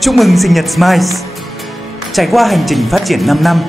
Chúc mừng sinh nhật Smiles! Trải qua hành trình phát triển 5 năm,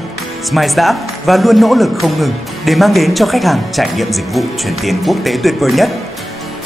Smiles đã và luôn nỗ lực không ngừng để mang đến cho khách hàng trải nghiệm dịch vụ chuyển tiền quốc tế tuyệt vời nhất.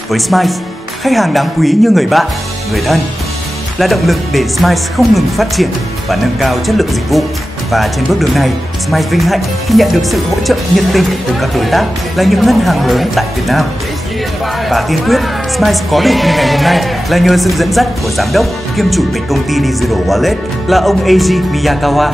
Với Smiles, khách hàng đáng quý như người bạn, người thân là động lực để Smiles không ngừng phát triển và nâng cao chất lượng dịch vụ. Và trên bước đường này, Smiles vinh hạnh khi nhận được sự hỗ trợ nhiệt tình từ các đối tác là những ngân hàng lớn tại Việt Nam. Và tiên quyết, Smiles có được như ngày hôm nay là nhờ sự dẫn dắt của giám đốc kiêm chủ tịch công ty Digital Wallet là ông Eiji Miyakawa.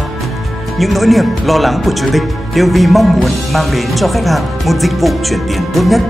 Những nỗi niềm, lo lắng của chủ tịch đều vì mong muốn mang đến cho khách hàng một dịch vụ chuyển tiền tốt nhất.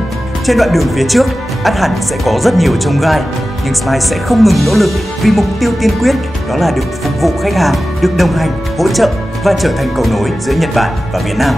Trên đoạn đường phía trước, ắt hẳn sẽ có rất nhiều trông gai, nhưng Smile sẽ không ngừng nỗ lực vì mục tiêu tiên quyết đó là được phục vụ khách hàng, được đồng hành, hỗ trợ và trở thành cầu nối giữa Nhật Bản và Việt Nam.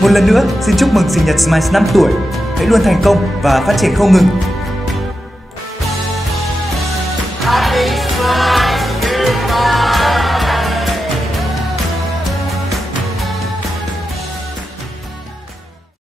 Một lần nữa, xin chúc mừng sinh nhật Smile 5 tuổi. Hãy luôn thành công và phát triển không ngừng.